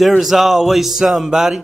There is always somebody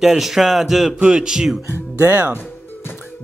that is trying to put you down,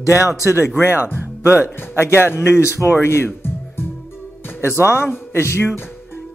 down to the ground. But I got news for you. As long as you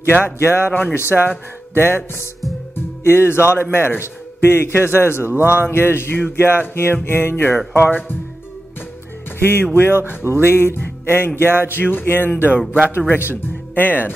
got God on your side, that's is all that matters. Because as long as you got Him in your heart, he will lead and guide you in the right direction. And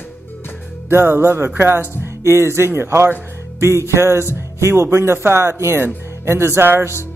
the love of Christ is in your heart because He will bring the fight in and desires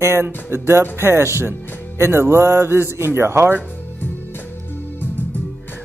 and the passion and the love is in your heart.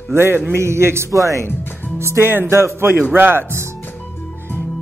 Let me explain. Stand up for your rights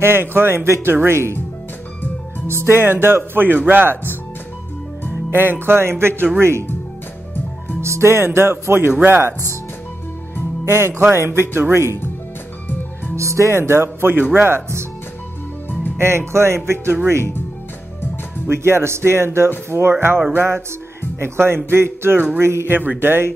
and claim victory. Stand up for your rights and claim victory. Stand up for your rights and claim victory. Stand up for your rights and claim victory. We got to stand up for our rights and claim victory every day.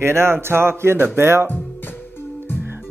And I'm talking about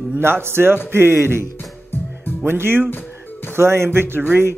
not self pity. When you claim victory,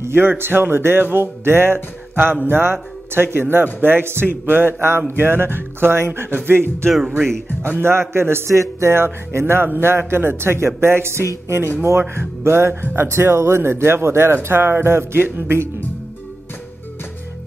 you're telling the devil that I'm not taking a back seat, but I'm gonna claim victory. I'm not gonna sit down and I'm not gonna take a back seat anymore, but I'm telling the devil that I'm tired of getting beaten.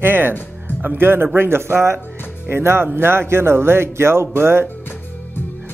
And I'm gonna bring the fight and I'm not gonna let go, but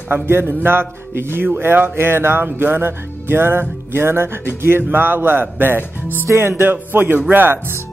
I'm gonna knock you out and I'm gonna, gonna, gonna get my life back. Stand up for your rights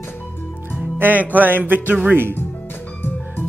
and claim victory.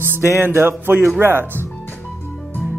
Stand up for your rights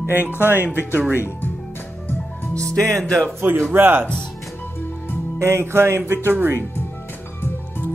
and claim victory. Stand up for your rights and claim victory.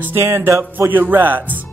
Stand up for your rights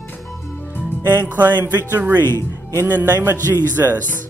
and claim victory in the name of Jesus.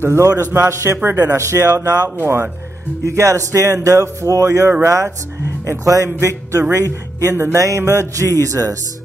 The Lord is my shepherd and I shall not want. You got to stand up for your rights and claim victory in the name of Jesus.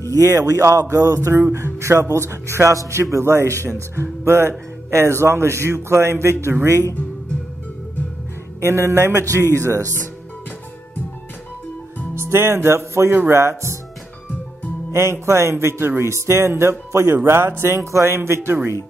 Yeah, we all go through troubles, trials, tribulations. But as long as you claim victory in the name of Jesus, stand up for your rights and claim victory. Stand up for your rights and claim victory.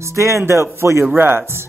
Stand up for your rights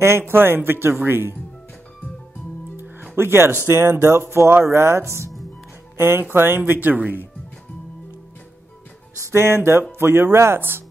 and claim victory. We got to stand up for our rights and claim victory. Stand up for your rights.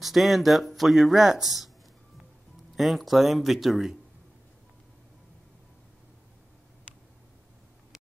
Stand up for your rights and claim victory.